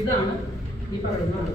ഇതാണ് ഈ പറയുന്ന ആൾ.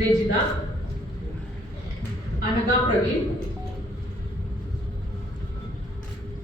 രജിത അനഘ പ്രവീൺ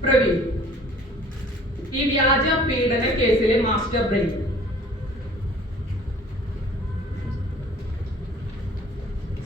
പ്രവീൺ. ഈ വ്യാജ പീഡന കേസിലെ മാസ്റ്റർ ബ്രെയിൻ.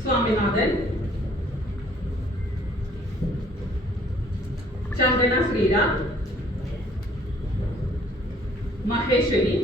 സ്വാമിനാഥൻ ചന്ദന ശ്രീരാം മഹേശ്വരി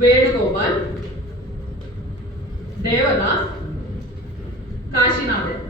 വേണുഗോപാൽ ദേവദാസ് കാശിനാഥൻ.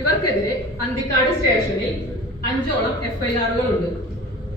ഇവർക്കെതിരെ അന്തിക്കാട് സ്റ്റേഷനിൽ അഞ്ചോളം എഫ്ഐആറുകൾ ഉണ്ട്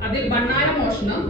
അതിൽ ഭണ്ണാര മോഷണം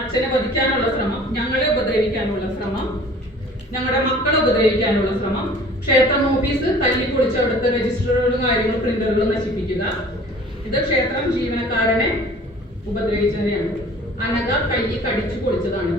അച്ഛനെ വധിക്കാനുള്ള ശ്രമം ഞങ്ങളെ ഉപദ്രവിക്കാനുള്ള ശ്രമം ഞങ്ങളുടെ മക്കളെ ഉപദ്രവിക്കാനുള്ള ശ്രമം. ക്ഷേത്രം ഓഫീസ് തല്ലിപ്പൊളിച്ച് അവിടുത്തെ രജിസ്റ്ററുകളും കാര്യങ്ങളും പ്രിന്ററുകളും നശിപ്പിക്കുക. ഇത് ക്ഷേത്രം ജീവനക്കാരനെ ഉപദ്രവിച്ചതിനെയാണ്. അനക കൈ കടിച്ചു പൊളിച്ചതാണ്.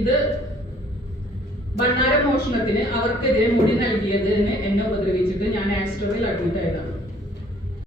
ഇത് ഭണ്ണാര മോഷണത്തിന് അവർക്കെതിരെ മുടി നൽകിയതിന് എന്നെ ഉപദ്രവിച്ചിട്ട് ഞാൻ ആസ്റ്ററിൽ അഡ്മിറ്റ് ആയതാണ്.